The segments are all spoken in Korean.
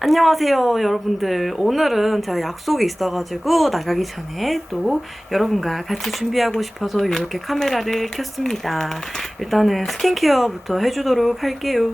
안녕하세요 여러분들. 오늘은 제가 약속이 있어가지고 나가기 전에 또 여러분과 같이 준비하고 싶어서 이렇게 카메라를 켰습니다. 일단은 스킨케어부터 해주도록 할게요.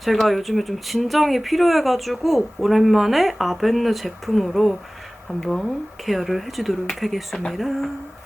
제가 요즘에 좀 진정이 필요해가지고 오랜만에 아벤느 제품으로 한번 케어를 해주도록 하겠습니다.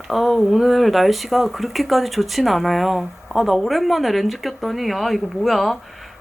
어, 오늘 날씨가 그렇게까지 좋진 않아요. 아 나 오랜만에 렌즈 꼈더니 아 이거 뭐야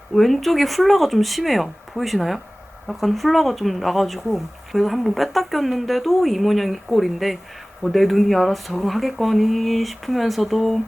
왼쪽이 훌라가 좀 심해요. 보이시나요? 약간 훌라가 좀 나가지고 그래서 한번 뺐다 꼈는데도 이 모양이 꼴인데 뭐내 눈이 알아서 적응하겠거니 싶으면서도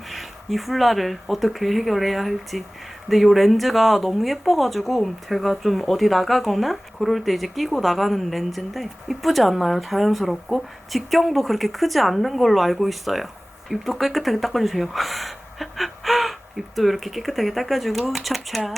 이 훌라를 어떻게 해결해야 할지 근데 이 렌즈가 너무 예뻐가지고 제가 좀 어디 나가거나 그럴 때 이제 끼고 나가는 렌즈인데 이쁘지 않나요? 자연스럽고 직경도 그렇게 크지 않는 걸로 알고 있어요 입도 깨끗하게 닦아주세요 입도 이렇게 깨끗하게 닦아주고 찹찹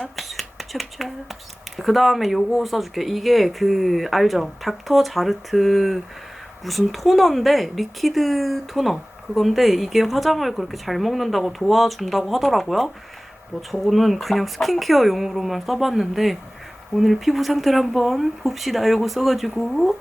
찹찹 그 다음에 요거 써줄게 이게 그 알죠? 닥터 자르트 무슨 토너인데 리퀴드 토너. 그건데 이게 화장을 그렇게 잘 먹는다고 도와준다고 하더라고요. 뭐 저거는 그냥 스킨케어 용으로만 써봤는데 오늘 피부 상태를 한번 봅시다. 이거 써가지고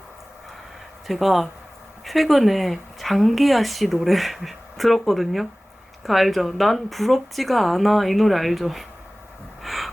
제가 최근에 장기하 씨 노래를 들었거든요 그 알죠? 난 부럽지가 않아 이 노래 알죠?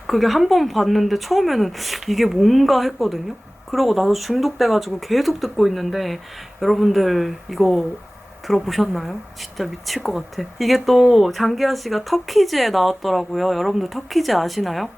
그게 한 번 봤는데 처음에는 이게 뭔가 했거든요? 그러고 나서 중독돼가지고 계속 듣고 있는데 여러분들 이거 들어보셨나요? 진짜 미칠 것 같아. 이게 또 장기하 씨가 터키즈에 나왔더라고요. 여러분들 터키즈 아시나요?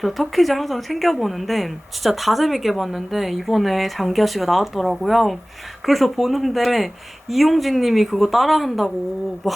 저 터키즈 항상 챙겨보는데 진짜 다 재밌게 봤는데 이번에 장기하 씨가 나왔더라고요. 그래서 보는데 이용진 님이 그거 따라한다고 막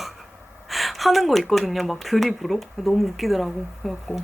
하는 거 있거든요. 막 드립으로. 너무 웃기더라고. 그래갖고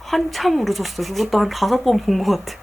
한참 울어줬어요. 그것도 한 다섯 번 본 것 같아.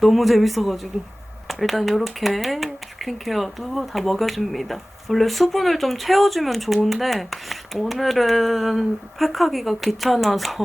너무 재밌어가지고. 일단 이렇게 스킨케어도 다 먹여줍니다. 원래 수분을 좀 채워주면 좋은데 오늘은 팩하기가 귀찮아서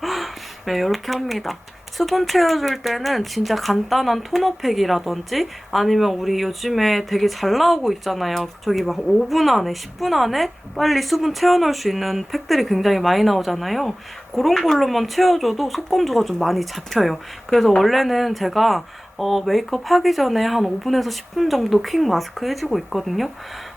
네, 이렇게 합니다. 수분 채워줄 때는 진짜 간단한 토너팩이라든지 아니면 우리 요즘에 되게 잘 나오고 있잖아요. 저기 막 5분 안에, 10분 안에 빨리 수분 채워넣을 수 있는 팩들이 굉장히 많이 나오잖아요. 그런 걸로만 채워줘도 속건조가 좀 많이 잡혀요. 그래서 원래는 제가 어, 메이크업 하기 전에 한 5분에서 10분 정도 퀵 마스크 해주고 있거든요.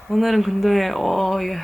오늘은 근데 어, 예.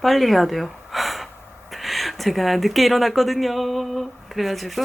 빨리 해야 돼요. 제가 늦게 일어났거든요. 그래가지고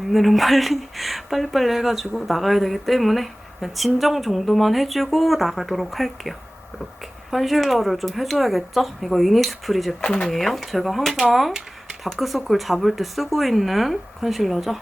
오늘은 빨리 빨리빨리 해가지고 나가야 되기 때문에 그냥 진정 정도만 해주고 나가도록 할게요. 이렇게 컨실러를 좀 해줘야겠죠? 이거 이니스프리 제품이에요. 제가 항상 다크서클 잡을 때 쓰고 있는 컨실러죠.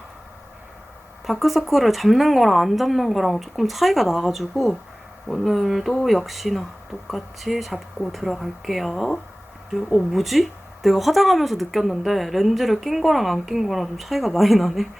다크서클을 잡는 거랑 안 잡는 거랑 조금 차이가 나가지고 오늘도 역시나 똑같이 잡고 들어갈게요. 어, 뭐지? 내가 화장하면서 느꼈는데 렌즈를 낀 거랑 안 낀 거랑 좀 차이가 많이 나네.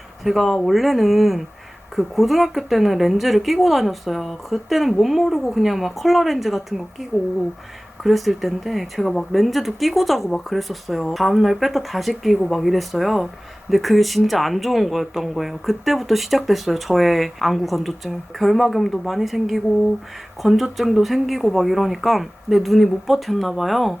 제가 원래는 그 고등학교 때는 렌즈를 끼고 다녔어요. 그때는 못 모르고 그냥 막 컬러 렌즈 같은 거 끼고 그랬을 텐데 제가 막 렌즈도 끼고 자고 막 그랬었어요. 다음날 뺐다 다시 끼고 막 이랬어요. 근데 그게 진짜 안 좋은 거였던 거예요. 그때부터 시작됐어요. 저의 안구 건조증. 결막염도 많이 생기고 건조증도 생기고 막 이러니까 내 눈이 못 버텼나 봐요.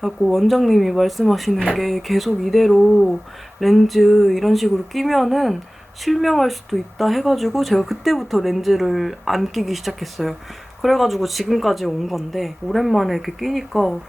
그래갖고 원장님이 말씀하시는 게 계속 이대로 렌즈 이런 식으로 끼면은 실명할 수도 있다 해가지고 제가 그때부터 렌즈를 안 끼기 시작했어요. 그래가지고 지금까지 온 건데 오랜만에 이렇게 끼니까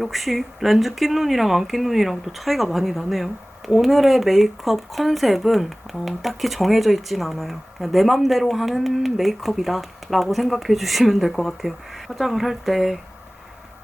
역시 렌즈 낀 눈이랑 안 낀 눈이랑 또 차이가 많이 나네요. 오늘의 메이크업 컨셉은 어, 딱히 정해져 있진 않아요. 내 맘대로 하는 메이크업이다 라고 생각해 주시면 될 것 같아요. 화장을 할 때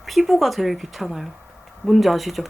피부가 제일 귀찮아요. 뭔지 아시죠?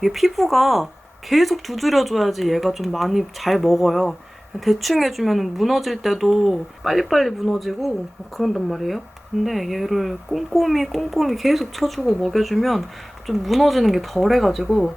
이게 피부가 계속 두드려줘야지 얘가 좀 많이 잘 먹어요. 대충 해주면 무너질 때도 빨리빨리 무너지고 막 그런단 말이에요. 근데 얘를 꼼꼼히 꼼꼼히 계속 쳐주고 먹여주면 좀 무너지는 게 덜해가지고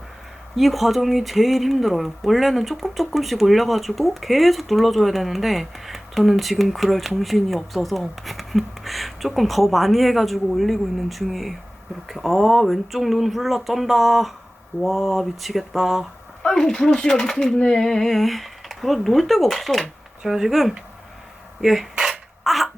이 과정이 제일 힘들어요. 원래는 조금 조금씩 올려가지고 계속 눌러줘야 되는데 저는 지금 그럴 정신이 없어서 조금 더 많이 해가지고 올리고 있는 중이에요. 이렇게 아 왼쪽 눈 훌러 쩐다. 와 미치겠다. 아이고 브러쉬가 밑에 있네. 브러쉬 놓을 데가 없어. 제가 지금 예 아!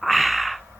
아!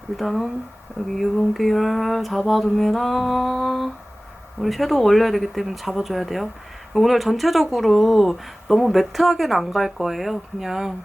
일단은 여기 유분기를 잡아줍니다. 우리 섀도우 올려야 되기 때문에 잡아줘야 돼요. 오늘 전체적으로 너무 매트하게는 안 갈 거예요. 그냥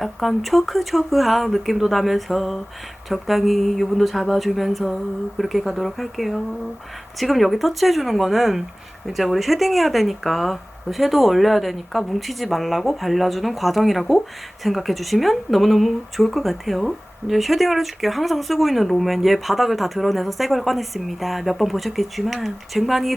약간 초크초크한 느낌도 나면서 적당히 유분도 잡아주면서 그렇게 가도록 할게요. 지금 여기 터치해주는 거는 이제 우리 쉐딩해야 되니까 섀도우 올려야 되니까 뭉치지 말라고 발라주는 과정이라고 생각해 주시면 너무너무 좋을 것 같아요. 이제 쉐딩을 해줄게요. 항상 쓰고 있는 롬앤 얘 바닥을 다 드러내서 새 걸 꺼냈습니다. 몇 번 보셨겠지만 쟁반이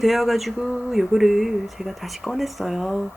되어가지고 요거를 제가 다시 꺼냈어요.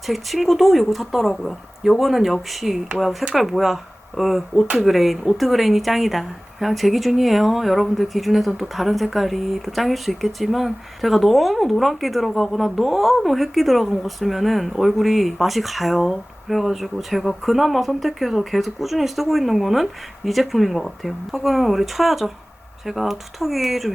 제 친구도 요거 샀더라고요. 요거는 역시 뭐야 색깔 뭐야 어, 오트 그레인. 오트 그레인이 짱이다. 그냥 제 기준이에요. 여러분들 기준에선 또 다른 색깔이 또 짱일 수 있겠지만 제가 너무 노란기 들어가거나 너무 햇기 들어간 거 쓰면은 얼굴이 맛이 가요. 그래가지고 제가 그나마 선택해서 계속 꾸준히 쓰고 있는 거는 이 제품인 것 같아요. 턱은 우리 쳐야죠. 제가 투턱이 좀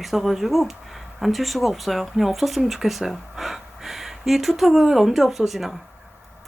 있어가지고 안 칠 수가 없어요. 그냥 없었으면 좋겠어요. 이 투턱은 언제 없어지나?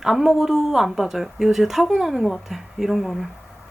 안 먹어도 안 빠져요. 이거 진짜 타고나는 것 같아. 이런 거는.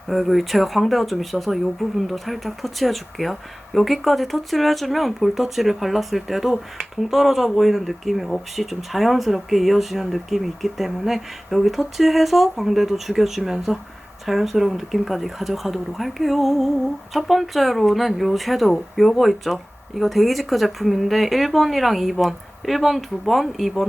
여기 제가 광대가 좀 있어서 이 부분도 살짝 터치해줄게요. 여기까지 터치를 해주면 볼 터치를 발랐을 때도 동떨어져 보이는 느낌이 없이 좀 자연스럽게 이어지는 느낌이 있기 때문에 여기 터치해서 광대도 죽여주면서 자연스러운 느낌까지 가져가도록 할게요. 첫 번째로는 이 섀도우. 요거 있죠? 이거 데이지크 제품인데 1번이랑 2번 1번 2번, 2번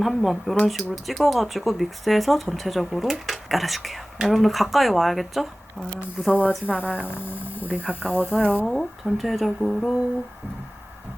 1번 이런 식으로 찍어가지고 믹스해서 전체적으로 깔아줄게요. 여러분들 가까이 와야겠죠? 아, 무서워하지 말아요. 우리 가까워져요. 전체적으로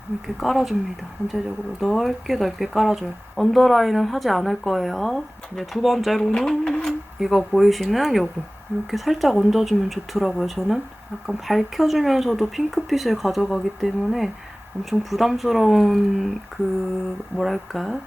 이렇게 깔아줍니다. 전체적으로 넓게 넓게 깔아줘요. 언더라인은 하지 않을 거예요. 이제 두 번째로는 이거 보이시는 요거. 이렇게 살짝 얹어주면 좋더라고요, 저는. 약간 밝혀주면서도 핑크빛을 가져가기 때문에 엄청 부담스러운 그 뭐랄까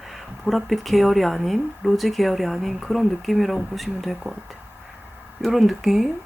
보랏빛 계열이 아닌 로지 계열이 아닌 그런 느낌이라고 보시면 될 것 같아요. 이런 느낌.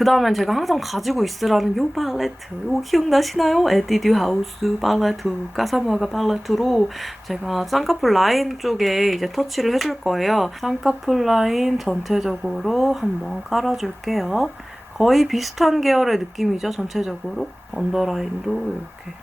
그 다음엔 제가 항상 가지고 있으라는 요 팔레트. 요 기억나시나요? 에디듀 하우스 팔레트. 까사모아가 팔레트로 제가 쌍꺼풀 라인 쪽에 이제 터치를 해줄 거예요. 쌍꺼풀 라인 전체적으로 한번 깔아줄게요. 거의 비슷한 계열의 느낌이죠, 전체적으로. 언더라인도 이렇게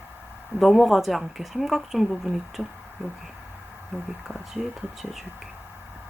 넘어가지 않게 삼각존 부분 있죠? 여기. 여기까지 터치해줄게요.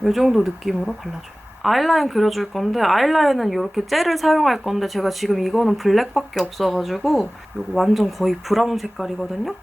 이 정도 느낌으로 발라줘요. 아이라인 그려줄 건데 아이라인은 이렇게 젤을 사용할 건데 제가 지금 이거는 블랙밖에 없어가지고 이거 완전 거의 브라운 색깔이거든요?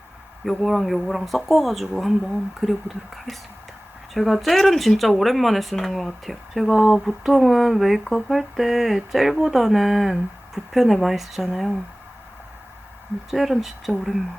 요거랑 요거랑 섞어가지고 한번 그려보도록 하겠습니다. 제가 젤은 진짜 오랜만에 쓰는 것 같아요. 제가 보통은 메이크업 할 때 젤보다는 붓펜을 많이 쓰잖아요. 젤은 진짜 오랜만.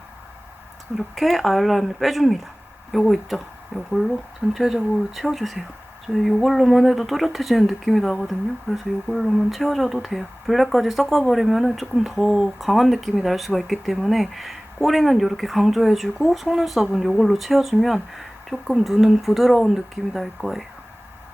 이렇게 아이라인을 빼줍니다. 요거 있죠? 요걸로 전체적으로 채워주세요. 저 이걸로만 해도 또렷해지는 느낌이 나거든요. 그래서 이걸로만 채워줘도 돼요. 블랙까지 섞어버리면 조금 더 강한 느낌이 날 수가 있기 때문에 꼬리는 이렇게 강조해주고 속눈썹은 이걸로 채워주면 조금 눈은 부드러운 느낌이 날 거예요.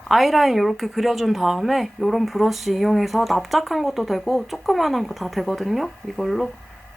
아이라인 이렇게 그려준 다음에 이런 브러쉬 이용해서 납작한 것도 되고 조그만한 거 다 되거든요. 이걸로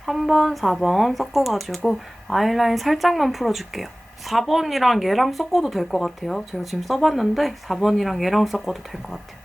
3번, 4번 섞어가지고 아이라인 살짝만 풀어줄게요. 4번이랑 얘랑 섞어도 될 것 같아요. 제가 지금 써봤는데 4번이랑 얘랑 섞어도 될 것 같아요.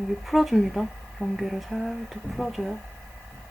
여기 풀어줍니다. 경계를 살짝 풀어줘요.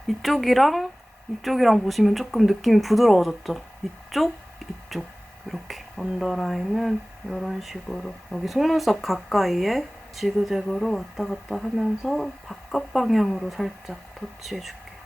이쪽이랑 이쪽이랑 보시면 조금 느낌이 부드러워졌죠? 이쪽, 이쪽 이렇게 언더라인은 이런 식으로 여기 속눈썹 가까이에 지그재그로 왔다 갔다 하면서 바깥 방향으로 살짝 터치해줄게요.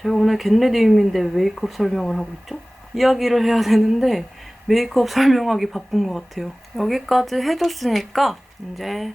제가 오늘 겟레디임인데 메이크업 설명을 하고 있죠? 이야기를 해야 되는데 메이크업 설명하기 바쁜 것 같아요. 여기까지 해줬으니까 이제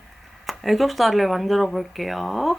애교살을 만들어 볼게요.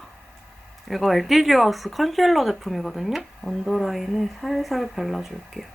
이거 LDG 하우스 컨실러 제품이거든요. 언더라인에 살살 발라줄게요.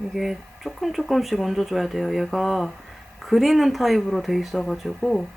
이게 조금 조금씩 얹어줘야 돼요. 얘가 그리는 타입으로 돼 있어가지고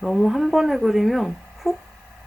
너무 한 번에 그리면 훅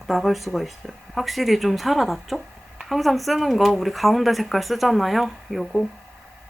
나갈 수가 있어요. 확실히 좀 살아났죠? 항상 쓰는 거 우리 가운데 색깔 쓰잖아요. 요거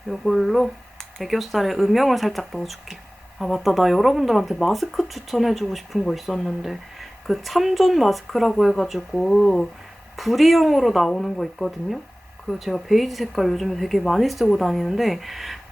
요걸로 애교살에 음영을 살짝 넣어줄게요. 아 맞다 나 여러분들한테 마스크 추천해주고 싶은 거 있었는데 그 참존 마스크라고 해가지고 부리형으로 나오는 거 있거든요. 그 제가 베이지 색깔 요즘에 되게 많이 쓰고 다니는데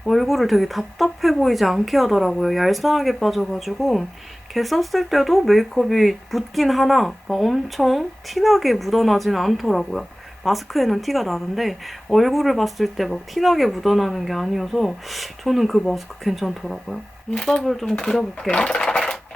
얼굴을 되게 답답해 보이지 않게 하더라고요. 얄쌍하게 빠져가지고 걔 썼을 때도 메이크업이 묻긴 하나 막 엄청 티나게 묻어나지는 않더라고요. 마스크에는 티가 나는데 얼굴을 봤을 때 막 티나게 묻어나는 게 아니어서 저는 그 마스크 괜찮더라고요. 눈썹을 좀 그려볼게요.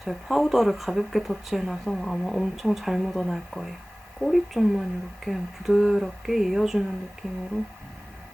제가 파우더를 가볍게 터치해놔서 아마 엄청 잘 묻어날 거예요. 꼬리 쪽만 이렇게 부드럽게 이어주는 느낌으로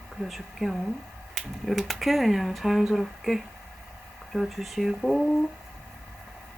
그려줄게요. 이렇게 그냥 자연스럽게 그려주시고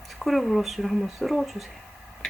스크류 브러쉬를 한번 쓸어주세요.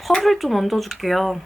펄을 좀 얹어줄게요.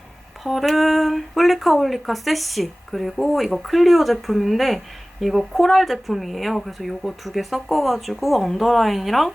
펄은 홀리카 홀리카 세시 그리고 이거 클리오 제품인데 이거 코랄 제품이에요. 그래서 이거 두 개 섞어가지고 언더라인이랑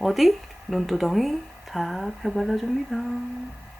어디? 눈두덩이 다 펴발라줍니다.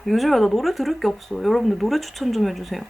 요즘에 나 노래 들을 게 없어. 여러분들 노래 추천 좀 해주세요.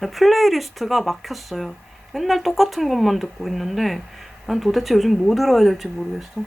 나 플레이리스트가 막혔어요. 맨날 똑같은 것만 듣고 있는데 난 도대체 요즘 뭐 들어야 될지 모르겠어.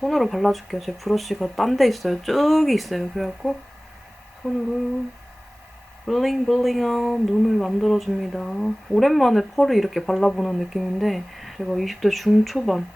손으로 발라줄게요. 제 브러쉬가 딴 데 있어요. 쭉이 있어요. 그래갖고 손으로 블링블링한 눈을 만들어줍니다. 오랜만에 펄을 이렇게 발라보는 느낌인데 제가 20대 중초반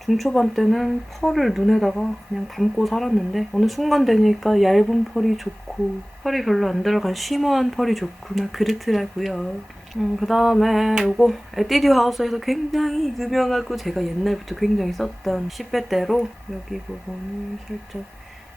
중초반 때는 펄을 눈에다가 그냥 담고 살았는데 어느 순간 되니까 얇은 펄이 좋고 펄이 별로 안 들어간 쉬머한 펄이 좋구나 그렇더라고요. 음, 그 다음에 요거 에뛰드 하우스에서 굉장히 유명하고 제가 옛날부터 굉장히 썼던 10배 대로 여기 부분을 살짝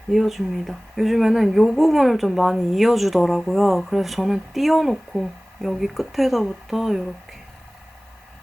이어줍니다. 요즘에는 이 부분을 좀 많이 이어주더라고요. 그래서 저는 띄워놓고 여기 끝에서부터 이렇게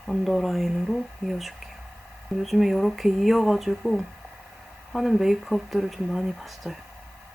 언더라인으로 이어줄게요. 요즘에 이렇게 이어가지고 하는 메이크업들을 좀 많이 봤어요.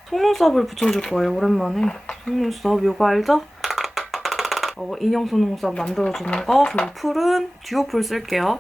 속눈썹을 붙여줄 거예요, 오랜만에. 속눈썹, 이거 알죠? 어, 인형 속눈썹 만들어주는 거. 그리고 풀은 듀오풀 쓸게요.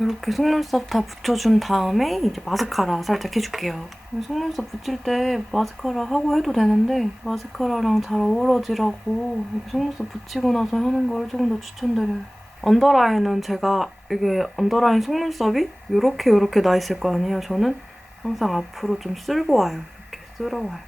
이렇게 속눈썹 다 붙여준 다음에 이제 마스카라 살짝 해줄게요. 속눈썹 붙일 때 마스카라 하고 해도 되는데 마스카라랑 잘 어우러지라고 속눈썹 붙이고 나서 하는 걸 조금 더 추천드려요. 언더라인은 제가 이게 언더라인 속눈썹이 이렇게 이렇게 나 있을 거 아니에요. 저는 항상 앞으로 좀 쓸고 와요. 이렇게 쓸어 와요.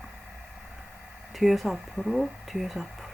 뒤에서 앞으로, 뒤에서 앞으로.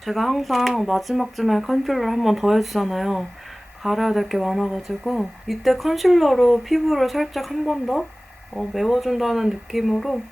제가 항상 마지막쯤에 컨실러를 한 번 더 해주잖아요. 가려야 될 게 많아가지고 이때 컨실러로 피부를 살짝 한 번 더 어, 메워준다는 느낌으로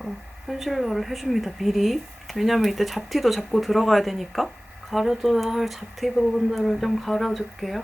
어, 컨실러를 해줍니다. 미리. 왜냐면 이때 잡티도 잡고 들어가야 되니까 가려줘야 할 잡티 부분들을 좀 가려줄게요.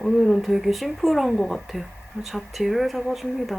오늘은 되게 심플한 것 같아요. 잡티를 잡아줍니다.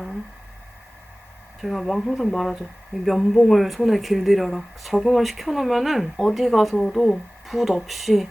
제가 막 항상 말하죠. 이 면봉을 손에 길들여라. 적응을 시켜놓으면은 어디 가서도 붓 없이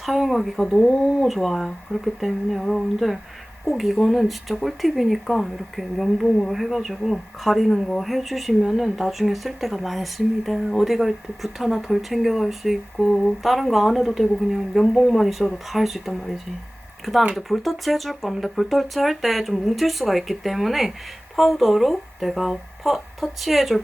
사용하기가 너무 좋아요. 그렇기 때문에 여러분들 꼭 이거는 진짜 꿀팁이니까 이렇게 면봉으로 해가지고 가리는 거 해주시면은 나중에 쓸 때가 많이 씁니다. 어디 갈 때 붓 하나 덜 챙겨갈 수 있고 다른 거 안 해도 되고 그냥 면봉만 있어도 다 할 수 있단 말이지. 그 다음 이제 볼터치 해줄 건데 볼터치 할 때 좀 뭉칠 수가 있기 때문에 파우더로 내가 퍼, 터치해줄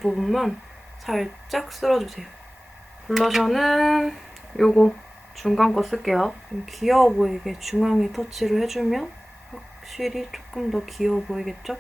부분만 살짝 쓸어주세요. 블러셔는 요거 중간 거 쓸게요. 좀 귀여워 보이게 중앙에 터치를 해주면 확실히 조금 더 귀여워 보이겠죠?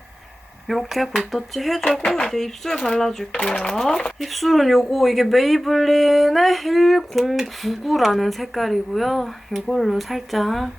이렇게 볼터치 해주고 이제 입술 발라줄게요. 입술은 요거 이게 메이블린의 1099라는 색깔이고요. 이걸로 살짝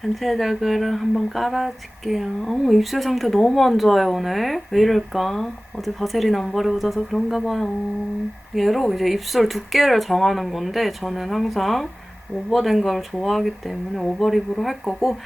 전체적으로 한번 깔아줄게요. 어머 입술 상태 너무 안 좋아요 오늘. 왜 이럴까? 어제 바세린 안 바르고자서 그런가 봐요. 얘로 이제 입술 두께를 정하는 건데 저는 항상 오버된 걸 좋아하기 때문에 오버립으로 할 거고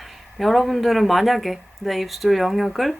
여러분들은 만약에 내 입술 영역을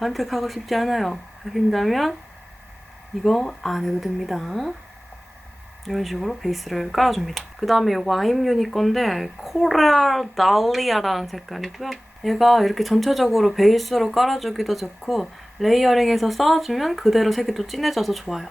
선택하고 싶지 않아요 하신다면 이거 안 해도 됩니다. 이런 식으로 베이스를 깔아줍니다. 그 다음에 이거 아임유니 건데 코랄 달리아라는 색깔이고요. 얘가 이렇게 전체적으로 베이스로 깔아주기도 좋고 레이어링해서 쌓아주면 그대로 색이 또 진해져서 좋아요.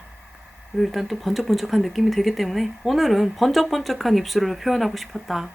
그리고 일단 또 번쩍번쩍한 느낌이 들기 때문에 오늘은 번쩍번쩍한 입술을 표현하고 싶었다.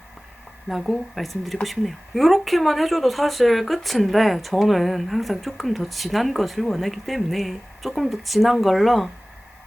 라고 말씀드리고 싶네요. 이렇게만 해줘도 사실 끝인데 저는 항상 조금 더 진한 것을 원하기 때문에 조금 더 진한 걸로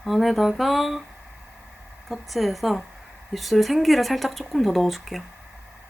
안에다가 터치해서 입술 생기를 살짝 조금 더 넣어줄게요.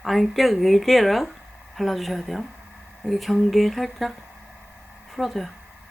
안쪽 의지로 발라주셔야 돼요. 여기 경계 살짝 풀어줘요.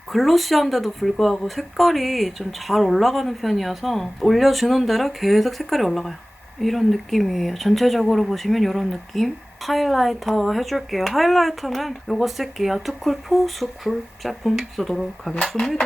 글로시한데도 불구하고 색깔이 좀 잘 올라가는 편이어서 올려주는 대로 계속 색깔이 올라가요. 이런 느낌이에요. 전체적으로 보시면 이런 느낌. 하이라이터 해줄게요. 하이라이터는 이거 쓸게요. 투쿨 포스쿨 제품 쓰도록 하겠습니다.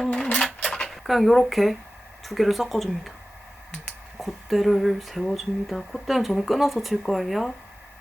그냥 이렇게 두 개를 섞어줍니다. 콧대를 세워줍니다. 콧대는 저는 끊어서 칠 거예요.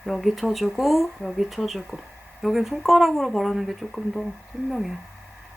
여기 쳐주고 여기 쳐주고 여긴 손가락으로 바르는 게 조금 더 선명해요.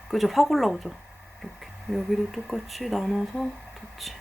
그죠? 확 올라오죠? 이렇게. 여기도 똑같이 나눠서 터치.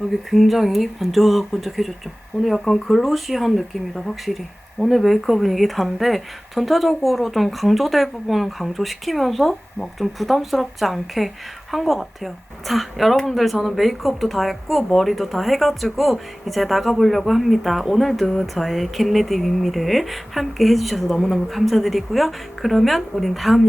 여기 굉장히 번쩍번쩍해졌죠? 오늘 약간 글로시한 느낌이다, 확실히. 오늘 메이크업은 이게 단데 전체적으로 좀 강조될 부분은 강조시키면서 막 좀 부담스럽지 않게 한 것 같아요. 자, 여러분들 저는 메이크업도 다 했고 머리도 다 해가지고 이제 나가보려고 합니다. 오늘도 저의 겟레디 윗미를 함께 해주셔서 너무너무 감사드리고요. 그러면 우린 다음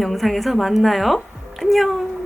영상에서 만나요. 안녕!